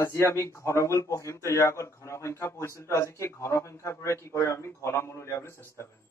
আজি আমি ঘনমূল পঢ়িম তো ইয়াৰ আগত ঘন সংখ্যা পঢ়িছিলো আজি সেই ঘন সংখ্যাবোৰে কি কৰে আমি ঘনমূল উলিয়াবলৈ চেষ্টা কৰিম।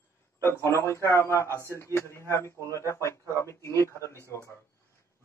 তো ঘন সংখ্যা আমাৰ আছিল কি যদিহে আমি কোনো এটা সংখ্যক আমি তিনিৰ ঘাটত লিখিব পাৰো।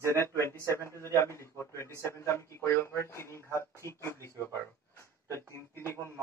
যেনে টুৱেণ্টি ছেভেনটো যদি আমি লিখো টুৱেণ্টি ছেভেনটো আমি কি কৰিব পাৰো তিনি ঘাট থ্ৰী কিউব লিখিব পাৰো। তো তিনি তিনি গুণ ন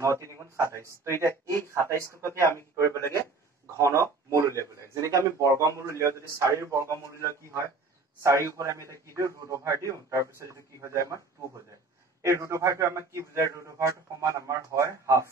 ন তিনি গুণ সাতাইছ। তো এতিয়া এই সাতাইছটোকে আমি কি কৰিব লাগে ঘন মূল উলিয়াব লাগে। যেনেকে আমি বৰ্গমূল উলিয়াও যদি চাৰিৰ বৰ্গমূল উলিয়াও কি হয়? চাৰিৰ ওপৰত আমি এটা কি দিওঁ ৰুট অভাৰ দিওঁ তাৰপিছত এইটো কি হৈ যায় আমাৰ টু হৈ যায়। এই ৰুট অভাৰটো আমাক কি বুজায়? ৰুট অভাৰটো সমান আমাৰ হয় হাফ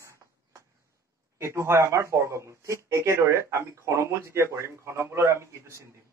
এইটো হয় আমাৰ বৰ্গমূল। ঠিক একেদৰে আমি ঘনমূল যেতিয়া কৰিম ঘনমূলৰ আমি এইটো চিন দিম।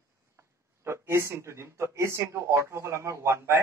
তো এই চিনটো দিম। তো এই চিনটো অৰ্থ হ'ল আমাৰ ওৱান বাই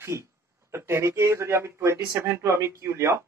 থ্ৰী তো তেনেকেই যদি আমি টুৱেণ্টি ছেভেনটো আমি কি উলিয়াওঁ?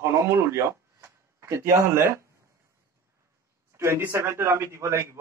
ঘনমূল উলিয়াওঁ তেতিয়াহ'লে টুৱেণ্টি ছেভেনটোত আমি দিব লাগিব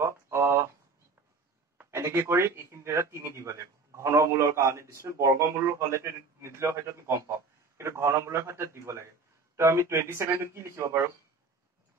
এনেকে কৰি এইখিনি তিনি দিব লাগিব। ঘনমূলৰ কাৰণে দিছো বৰ্গমূল হলেতো নিদিলেও হয়তো আমি গম পাওঁ কিন্তু ঘনমূলৰ ক্ষেত্ৰত দিব লাগে। তো আমি টুৱেণ্টি ছেভেনটো কি লিখিব পাৰো?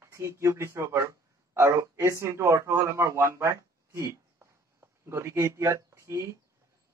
থ্ৰী কিউব লিখিব পাৰো। আৰু এই চিনটো অৰ্থ হ'ল আমাৰ ওৱান বাই থ্ৰী গতিকে এতিয়া থ্ৰী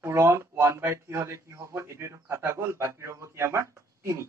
পূৰণ ওৱান বাই থ্ৰী হলে কি হব? এইটো এইটো কাটা গ'ল বাকী ৰ'ব কি আমাৰ তিনি।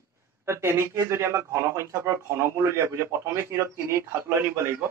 তো তেনেকেই যদি আমাক ঘন সংখ্যাবোৰৰ ঘনমূল উলিয়াব প্ৰথমে সিহঁতক তিনি ঘাট লৈ নিব লাগিব।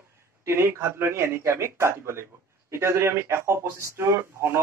তিনি ঘাট লৈ নি এনেকে আমি কাটিব লাগিব। এতিয়া যদি আমি এশ পঁচিছটোৰ ঘন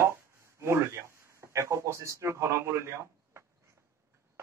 মূল উলিয়াওঁ এশ পঁচিছটোৰ ঘন মূল উলিয়াওঁ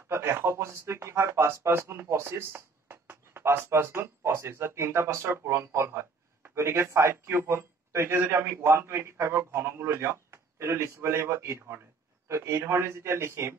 তো এশ পঁচিছটো কি হয়? পাঁচ পাঁচ গুণ পঁচিছ পাঁচ পাঁচ গুণ পঁচিছ তিনিটা পাঁচৰ পূৰণ ফল হয়। গতিকে ফাইভ কিউব হ'ল। তো এতিয়া যদি আমি ওৱান টুৱেণ্টি ফাইভৰ ঘনমূল উলিয়াওঁ সেইটো লিখিব লাগিব এই ধৰণে। তো এই ধৰণে যেতিয়া লিখিম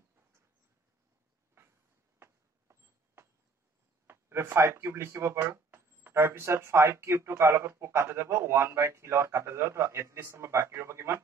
ফাইভ কিউব লিখিব পাৰো। তাৰপিছত ফাইভ কিউবটো কাৰ লগত কাটা যাব? ওৱান বাই থ্ৰী লগত কাটা যাব তো এটলিষ্ট আমাৰ বাকী ৰ'ব কিমান?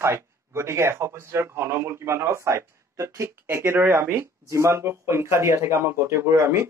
ফাইভ গতিকে এশ পঁচিছৰ ঘনমূল কিমান হ'ব? ফাইভ তো ঠিক একেদৰে আমি যিমানবোৰ সংখ্যা দিয়া থাকে আমাৰ গোটেইবোৰে আমি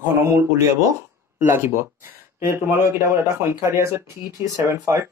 ঘনমূল উলিয়াব লাগিব। তোমালোকৰ কিতাপত এটা সংখ্যা দিয়া আছে থ্ৰী থ্ৰী ছেভেন ফাইভ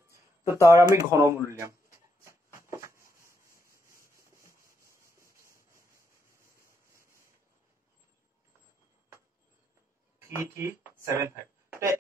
তো তাৰ আমি ঘনমূল উলিয়াম। থ্ৰী থ্ৰী ছেভেন ফাইভ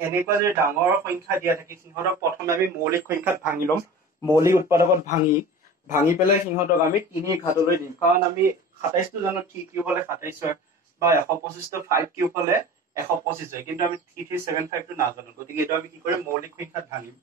এনেকুৱা যদি ডাঙৰ সংখ্যা দিয়া থাকে সিহঁতক প্ৰথমে আমি মৌলিক সংখ্যাত ভাঙি ল'ম। মৌলিক উৎপাদকত ভাঙি ভাঙি পেলাই সিহঁতক আমি তিনি ঘাটলৈ দিম। কাৰণ আমি সাতাইছটো জানো থ্ৰী কিউব হলে সাতাইছ হয় বা এশ পঁচিছটো ফাইভ কিউব হলে এশ পঁচিছ হয়। কিন্তু আমি থ্ৰী থ্ৰী ছেভেন ফাইভটো নাজানো। গতিকে এইটো আমি কি কৰিম? মৌলিক সংখ্যাত ভাঙিম।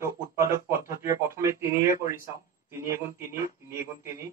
তো উৎপাদক পদ্ধতিৰে প্ৰথমে তিনিৰে কৰি চাওঁ। তিনি এগুণ তিনি তিনি এগুণ তিনি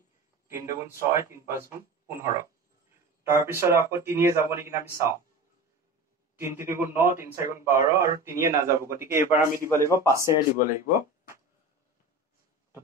তিনি দুগুণ ছয় তিনি পাঁচ গুণ পোন্ধৰ। তাৰপিছত আকৌ তিনিয়ে যাব নেকি আমি চাওঁ। তিনি তিনি গুণ ন তিনি চাৰি গুণ বাৰ আৰু তিনিয়ে নাযাব। গতিকে এইবাৰ আমি দিব লাগিব পাঁচেৰে দিব লাগিব।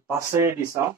পাঁচেৰে দি চাওঁ।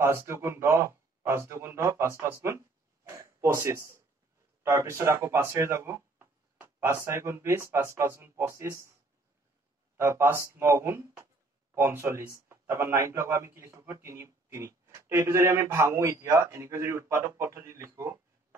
পাঁচ দুগুণ দহ পাঁচ দুগুণ দহ পাঁচ পাঁচ গুণ পঁচিছ। তাৰপিছত আকৌ পাঁচেৰে যাব। পাঁচ চাৰি গুণ বিশ পাঁচ পাঁচ গুণ পঁচিছ পাঁচ ন গুণ পঞ্চল্লিছ। তাৰপৰা নাইনটো আকৌ আমি কি লিখিব? তিনি তিনি। তো এইটো যদি আমি ভাঙো এতিয়া এনেকৈ যদি উৎপাদক পদ্ধতি লিখো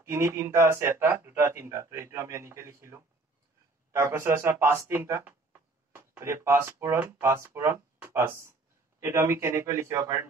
তিনি তিনিটা আছে এটা দুটা তিনিটা। তো এইটো আমি এনেকে লিখিলো। তাৰপাছত আছে পাঁচ তিনিটা। গতিকে পাঁচ পূৰণ পাঁচ পূৰণ পাঁচ। এইটো আমি কেনেকৈ লিখিব পাৰিম?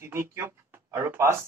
তিনি কিউব আৰু পাঁচ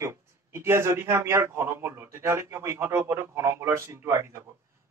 কিউব। এতিয়া যদিহে আমি ইয়াৰ ঘনমূল লওঁ তেতিয়াহ'লে কি হ'ব? ইহঁতৰ ওপৰতো ঘনমূলৰ চিনটো আহি যাব।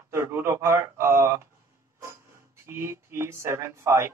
তো root over three three seven five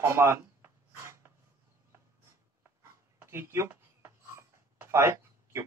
সমান থ্ৰী কিউব ফাইভ কিউব।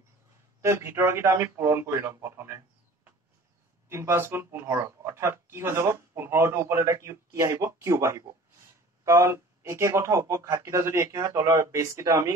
তো ভিতৰকেইটা আমি পূৰণ কৰি ল'ম প্ৰথমে। তিন পাঁচ গুণ পোন্ধৰ। অৰ্থাৎ কি হৈ যাব? পোন্ধৰটোৰ ওপৰত এটা কিউব কি আহিব? কিউব আহিব। কাৰণ একে কথা উপঘাতকেইটা যদি একে হয় তলৰ বেছকেইটা আমি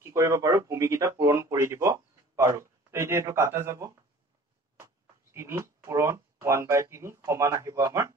কি কৰিব পাৰো? ভূমিকেইটা পূৰণ কৰি দিব পাৰো। তো এতিয়া এইটো কাটা যাব। তিনি পূৰণ ওৱান বাই তিনি সমান আহিব আমাৰ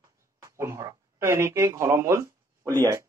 পোন্ধৰ। তো এনেকেই ঘনমূল উলিয়ায়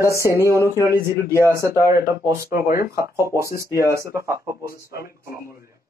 এটা শ্ৰেণী অনুশীলনী যিটো দিয়া আছে তাৰ এটা প্ৰশ্ন কৰিম সাতশ পঁচিছ দিয়া আছে তো সাতশ পঁচিছটো আমি ঘনমূল উলিয়াম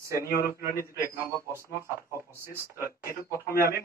শ্ৰেণী অনুশীলনী যিটো এক নম্বৰ প্ৰশ্ন সাতশ পঁচিছ এইটো প্ৰথমে আমি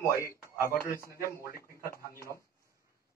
আগৰ নিচিনাকে মৌলিক সংখ্যাত ভাঙি ল'ম।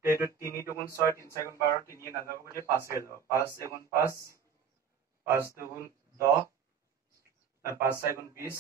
এইটো তিনি দুগুণ ছয় তিনি চাৰি গুণ বাৰ তিনিয়ে নাযাব গতিকে পাঁচেৰে যাব। পাঁচ এগুণ পাঁচ পাঁচ দুগুণ দহ পাঁচ চাৰি গুণ বিশ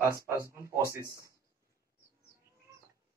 পাঁচ পাঁচ গুণ পঁচিছ।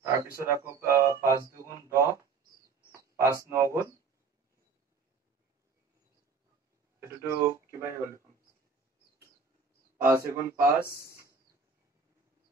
তাৰপিছত আকৌ পাঁচ দুগুণ দহ পাঁচ ন গুণ। এইটোতো কিবাহে গ'ল দেখোন? পাঁচ এগুণ পাঁচ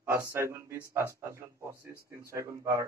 পাঁচ চাৰি গুণ বিশ পাঁচ পাঁচ গুণ পঁচিছ তিনি চাৰি গুণ বাৰ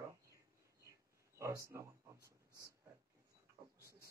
পাঁচ ন গুণ পঞ্চল্লিছ পঁচিছ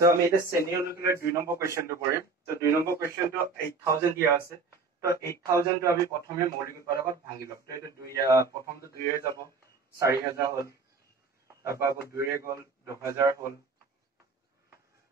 তো আমি শ্ৰেণী অনুকূলে দুই নম্বৰ কুৱেশ্যনটো কৰিম তো দুই নম্বৰ কুৱেশ্যনটো এইট থাউজেণ্ড দিয়া আছে। তো এইট থাউজেণ্ডটো আমি প্ৰথমে মৌলিক উৎপাদকত ভাঙি ল'ম। তো এইটো দুই প্ৰথমটো দুইৰে যাব। চাৰি হাজাৰ হ'ল। তাৰপৰা আকৌ দুইৰে গ'ল দুহেজাৰ হ'ল।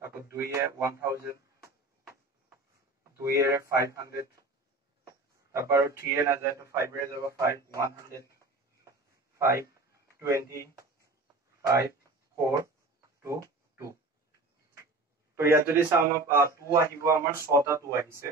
আকৌ দুইয়ে ওৱান থাউজেণ্ড দুইয়েৰে ফাইভ হাণ্ড্ৰেড তাৰপৰা আৰু থ্ৰীয়ে নাযায় তো ফাইভেৰে যাব five one hundred five twenty five four two তো ইয়াত যদি চাওঁ আমাৰ টু আহিব আমাৰ ছটা টু আহিছে।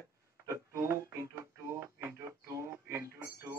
তো two into two into two into two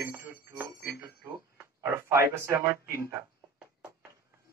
into two into two আৰু ফাইভ আছে আমাৰ তিনিটা।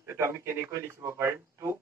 এইটো আমি কেনেকৈ লিখিব পাৰিম? Two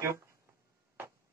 cube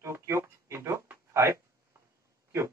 two cube into five cube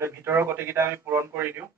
ভিতৰৰ গোটেইকেইটা আমি পূৰণ কৰি দিওঁ।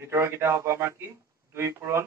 ভিতৰৰ কেইটা হ'ব আমাৰ কি? দুই পূৰণ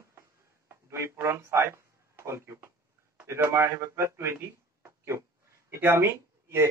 দুই পূৰণ ফাইভ হোল কিউব এইটো আমাৰ আহিব কিবা টুৱেণ্টি কিউব এতিয়া আমি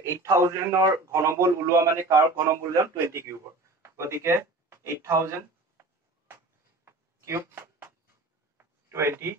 এইট থাউজেণ্ডৰ ঘনমূল ওলোৱা মানে কাৰ ঘনমূল যাম টুৱেণ্টি কিউবৰ গতিকে এইট থাউজেণ্ড কিউব টুৱেণ্টি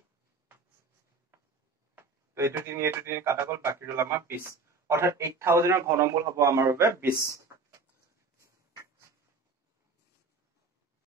এইটো তিনি এইটো তিনি কাটা গ'ল বাকী ৰ'ল আমাৰ বিছ অৰ্থাৎ এইট থাউজেণ্ডৰ ঘনমূল হ'ব আমাৰ বাবে বিছ